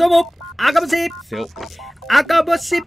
どうも赤星。赤星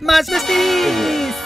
マシマシ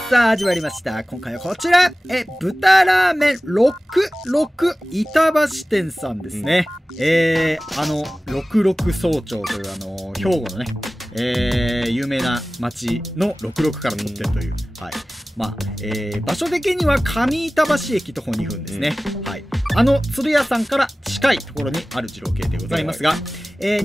さあ始まりました。今回はこちら。え豚ラーメン66板橋店さんですね、えー、あの66総長というあの兵庫のね、えー、有名な町の66から取ってるという、はい。まあ、えー、場所的には上板橋駅徒歩2分ですね、はいあの鶴屋さんから近いところにある二郎系でございますが、えー、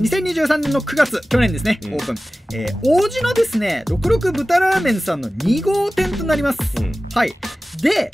2023年の9月去年ですね、うん。オープン、えー、王子のですね66豚ラーメンさんの2号店となります、うん。はい。で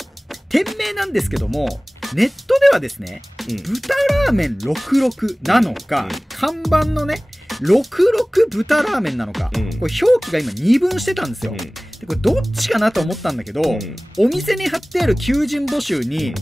店名なんですけどもネットではですねうん。豚ラーメン66なのか、うん。看板のね66豚ラーメンなのか、うん。これ表記が今二分してたんですよ、うん。でこれどっちかなと思ったんだけど、うん。お店に貼ってある求人募集に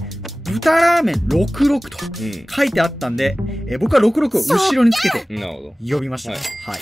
豚ラーメン66とうん。書いてあったんで、えー僕は66を後ろにつけて。呼びました。ははいい。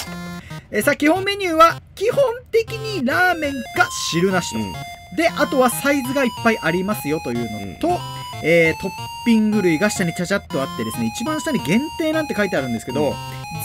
えーさあ、基本メニューは、基本的にラーメンか汁なしと。うん。で、あとはサイズがいっぱいありますよというのと、えートッピング類が下にちゃちゃっとあってですね、一番下に限定なんて書いてあるんですけど、うん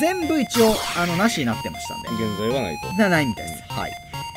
全部一応、あの、なしになってましたんで。現在はないと。なないみたいです。はい。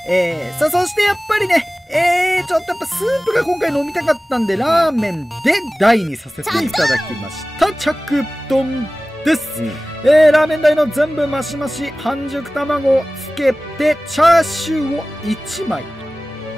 えー、さあ、そしてやっぱりね、えー、ちょっとやっぱスープが今回飲みたかったんで、ラーメンで大にさせていただきました。着丼です。うん。えー、ラーメン台の全部マシマシ半熟卵をつけてチャーシューを1枚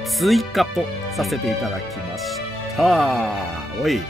追加とさせていただきましたおい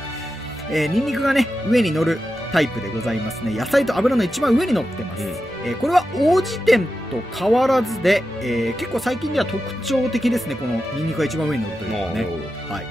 えー、ニンニクがね上に乗るタイプでございますね野菜と油の一番上に乗ってます、うんえーこれは王子店と変わらずで、えー結構最近では特徴的ですねこのニンニクが一番上に乗るというのああ、はね。はい。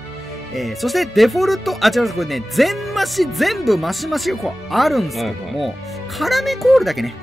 えーそしてデフォルト、あ、違います。これね、全増し、全部増し増しがこうあるんですけども、辛めコールだけね、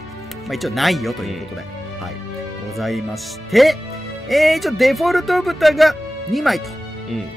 まあ一応ないよということで、はい。ございまして、えー、一応デフォルト豚が2枚と、うん。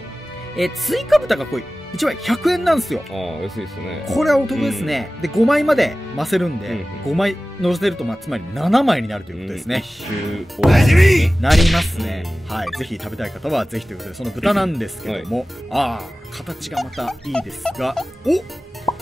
えー追加豚がこれ1枚100円なんですよ。ああ、安いですね。これはお得ですね。で、5枚まで増せるんで、うん5枚乗せると、まあ、つまり7枚になるということですね。一周おなりますね、うん。はい。ぜひ食べたい方はぜひということでその豚なんですけども、ああ形がまたいいですが。お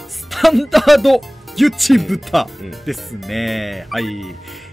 スタンダードゆち豚うん。ですね。はい。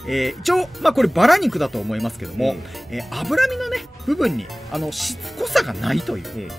えー一応まあこれバラ肉だと思いますけども、えー脂身のね部分にあのしつこさがないという、うん。うん。はい、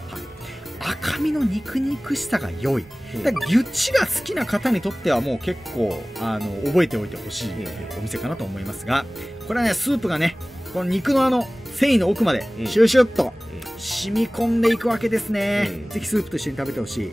赤身の肉肉しさが良い。うん。だギュッチが好きな方にとってはもう結構あの覚えておいてほしいうん。お店かなと思いますがこれはねスープがねこの肉のあの繊維の奥までうん。シュシュッと染み込んでいくわけですね、うん。ぜひスープと一緒に食べてほしい。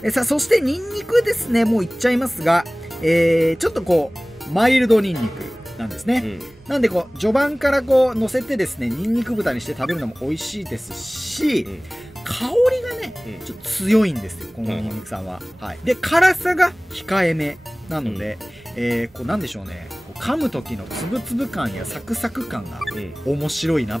えさあそしてニンニクですねもういっちゃいますが、えーちょっとこうマイルドニンニクなんですね、うん。なんでこう序盤からこう乗せてですねニンニク豚にして食べるのも美味しいですし、うん香りがねうんちょっと強いんですよこのニンニクさんは、はい、で辛さが控えめなので、えーこうなんでしょうね噛む時のつぶつぶ感やサクサク感がうん。面白いなっ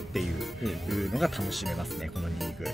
ていううん。のが楽しめますねこのニンニク、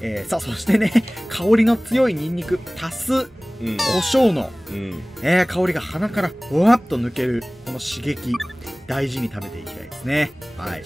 えーさあそしてね 香りの強いニンニク足すうん。胡椒の、うん。えー香りが鼻からふわっと抜けるこの刺激大事に食べていきたいですねはい。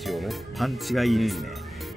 パンチがいいですね、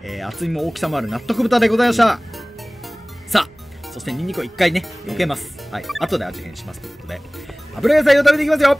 えー厚みも大きさもある納得豚でございました、さあそしてニンニクを1回ね避けます、はい後で味変しますということで。油野菜を食べていきますよ。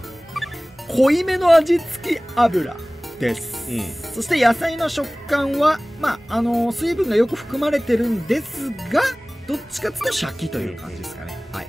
濃いめの味付き油です、うん。そして野菜の食感はまああのー水分がよく含まれてるんですがどっちかっていうとシャキという感じですかね、はい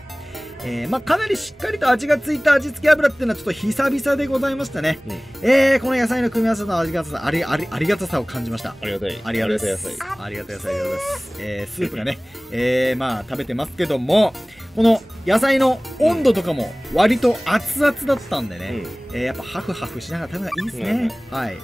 えーまあ、かなりしっかりと味がついた味付き油っていうのはちょっと久々でございましたね、うん。えー、この野菜の組み合わせの味がさありありありがたさを感じました。ありがたい。ありがとうございます。ありがたい野菜。ありがとうございます、えー、スープがね、えー、まあ食べてますけどもこの野菜の温度とかも割と熱々だったんでね、えーやっぱハフハフしながら食べるのがいいですね、はい。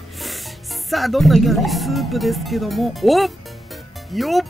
さあどんどんいきますスープですけども。おっ!よっ!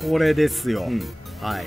これですよ、うん。うん。はい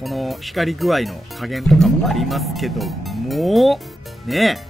この光り具合の加減とかもありますけどもね。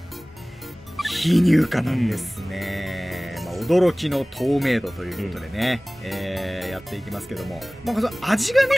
非乳化なんですね、まあ、驚きの透明度ということでね、えーやっていきますけども、まあ、この味がね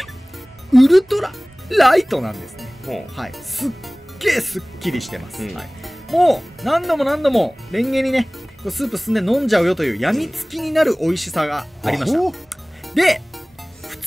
ウルトラライトなんですね。ほはい。すっげえすっきりしてます、うん。はい、もう何度も何度もレンゲにねこうスープ進んで飲んじゃうよというやみつきになる美味しさがありました。おで普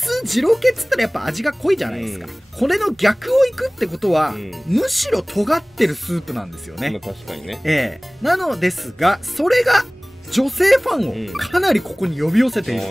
通二郎系っつったらやっぱ味が濃いじゃないですか、これの逆をいくってことは、うん。むしろ尖ってるスープなんですよね、まあ確かにね。ええ。なのですがそれが女性ファンをかなりここに呼び寄せている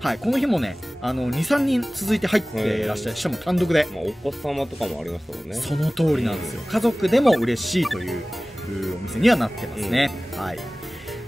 と、はい、この日もねあの23人続いて入ってらっしゃるしかも単独で。まあお子様とかもありましたもんね。その通りなんですよ、家族でも嬉しいといううお店にはなってますね、はい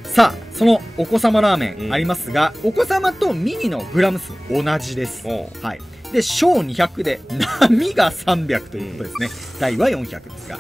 さあそのお子様ラーメうん。ンありますが、お子様とミニのグラム数同じです、はい。で小200で波が300ということですね、大は400ですが。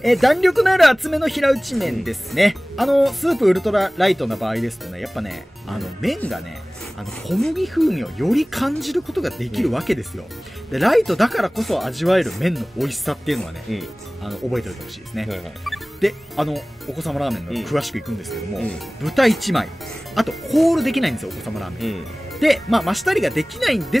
えー弾力のある厚めの平打ち麺ですね、あのスープウルトラライトな場合ですとねやっぱねあの麺がねあの小麦風味をより感じることができるわけですよ、でライトだからこそ味わえる麺の美味しさっていうのはねうん。あの覚えておいてほしいですね、はいはいであのお子様ラーメンのうん。詳しくいくんですけども、うん。豚1枚。あとコールできないんですよお子様ラーメン、うん。でまあ増したりができないんで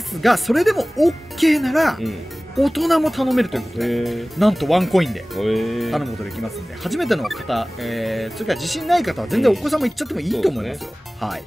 すがそれでも OK ならうん。大人も頼めるということでへなんとワンコインで頼むことできますんで初めての方、えー、それから自信ない方は全然お子様行っちゃってもいいと思いますよ、はい。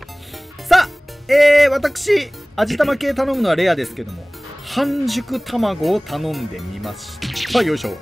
さあ、えー、私味玉系頼むのはレアですけども半熟卵を頼んでみました。よいしょ。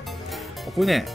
これね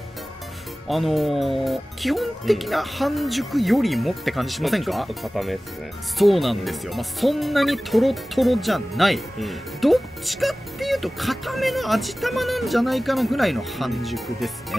あのー基本的な半熟よりもって感じしませんか、ちょっと固めですね。そうなんですよ、まあ、そんなにとろとろじゃない。うん。どっちかっていうと固めの味玉なんじゃないかなぐらいの半熟ですね、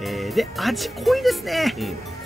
えーで味濃いですね。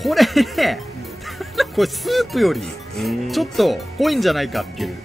これね これスープよりうん。ちょっと濃いんじゃないかっていう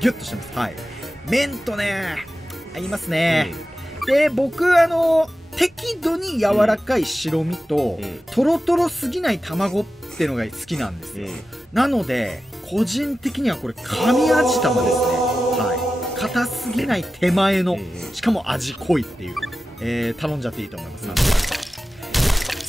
ギュッと。してます。はい。麺とね合いますね、で僕あの適度に柔らかい白身と、うん。うん。とろとろすぎない卵っていうのが好きなんですよ、なので個人的にはこれ神味玉ですね。はい。硬すぎない手前の、うんうん。しかも味濃いっていう、えー頼んじゃっていいと思います、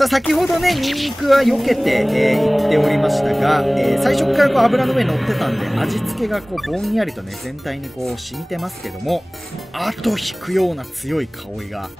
さあ先ほどねニンニクは避けて、えー言っておりましたが、えー最初からこう油の上に乗ってたんで味付けがこうぼんやりとね全体にこう染みてますけども後引くような強い香りが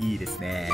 いいですね。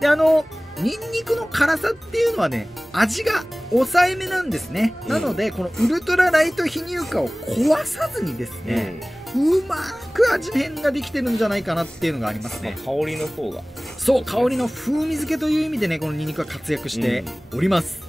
であのニンニクの辛さっていうのはね味が抑えめなんですね、うん。なのでこのウルトラライト非乳化を壊さずにですね、うまく味変ができてるんじゃないかなっていうのがありますね。まあ香りの方がそう香りの風味付けという意味でねこのニンニクは活躍しております、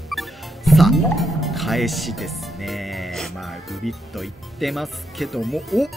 さあ返しですね。まあグビッといってますけども。おおお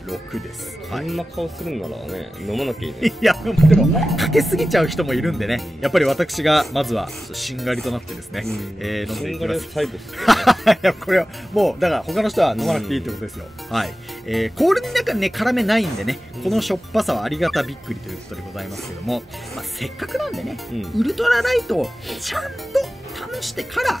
4.6です。はい。こんな顔するんならね飲まなきゃいいね。いやでもかけすぎちゃう人もいるんでね。やっぱり私がまずはしんがりとなってですね、えー飲んでいきます。しんがりは最後っすよね。いやこれはもうだから他の人は飲まなくていいってことですよ、はい、えー、コールの中にね辛めないんでね。このしょっぱさはありがたびっくりということでございますけども、まあ、せっかくなんでねうん。ウルトラライトをちゃんと試してから、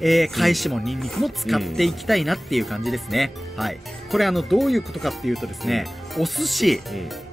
えー、返しもニンニクも使っていきたいなっていう感じですね、はい。これあのどういうことかっていうとですね、お寿司。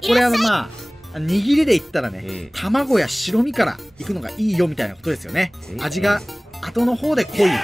これあのまあ握りで言ったらね、うん。卵や白身からいくのがいいよみたいなことですよね、うん。味が後の方で濃い。マグロと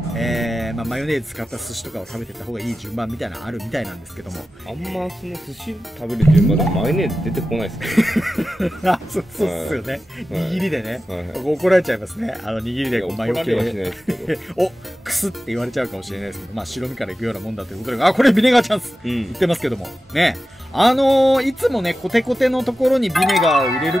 か、えーまあ、マヨネーズ使った寿司とかを食べてった方がいい順番みたいなのあるみたいなんですけども。あんまその寿司食べる順番でマヨネーズ出てこないですけあそうそうっすよね、はい。握りでね、どはい。はい。怒られちゃいますね。あの握りでこうマヨ怒られはしない系ですけど。おくすって言われちゃうかもしれないですけど。まあ白身からいくようなもんだということで。あこれビネガーチャンス。うん。言ってますけども。ね。あのーいつもねコテコテのところにビネガーを入れる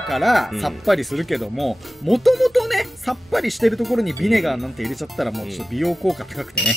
からうん。さっぱりするけどももともとねさっぱりしてるところにビネガーなんて入れちゃったらもうちょっと美容効果高くてね、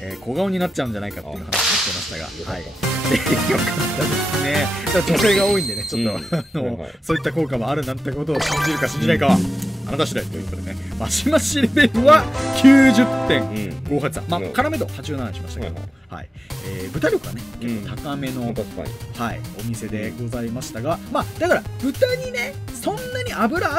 えー小顔になっちゃうんじゃないかっていう話をしてましたがはい。よかったですね。女性が多いんでねちょっと、うん。あのそういった効果もあるなんてことを信じるか信じないかは、あなた次第ということでね。マシマシレベルは90.58うんまあうん。辛め度87にしましたけど。も、はい。えー豚力はね結構高めの、はい、お店でございましたが、まあ、だから豚にねそんなに油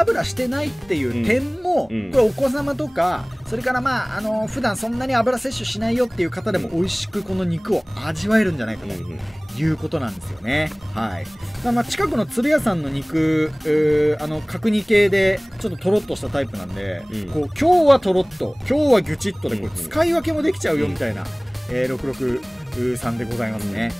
油してないっていう点も、うんうんこれお子様とかそれからまああの普段そんなに油摂取しないよっていう方でも美味しくこの肉を味わえるんじゃないかとうんうんいうことなんですよね。はい。まあまあ近くの鶴屋さんの肉、うーあの角煮系でちょっととろっとしたタイプなんで、うんこう今日はとろっと、今日はギュチッとでこううんうん使い分けもできちゃうよみたいな、えー、66さんでございますね。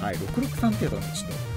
はい。66さんっていうとちょっと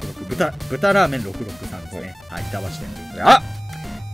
66豚豚ラーメン663ですね。はい。板橋店ということで、あ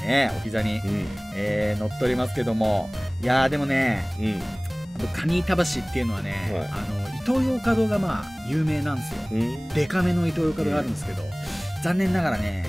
ね、お膝に、うん。えー乗っておりますけども、いやーでもね、うん。上板橋っていうのはね、はい。あの、イトーヨーカドーがまあ、有名なんですよ。うん。デカめのイトーヨーカドーがあるんですけど、残念ながらね、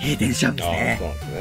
閉店しちゃうんですああね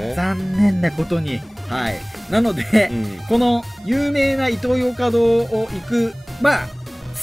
ね。残念なことに。はい。なので、うん。この有名なイトーヨーカドーを行く、まあ、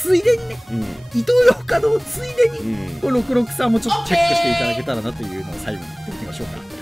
ついでにね、うんイトーヨーカドーをついでに、うんこれ663もちょっとチェックしていただけたらなというのを最後に言っておきましょうか。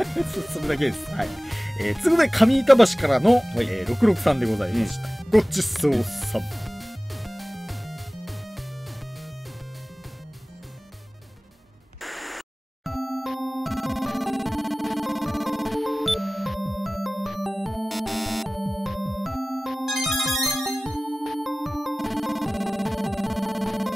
そそれだけです。はい。えー、ということで、上板橋からの、えー663でございました。ごちそうさま。「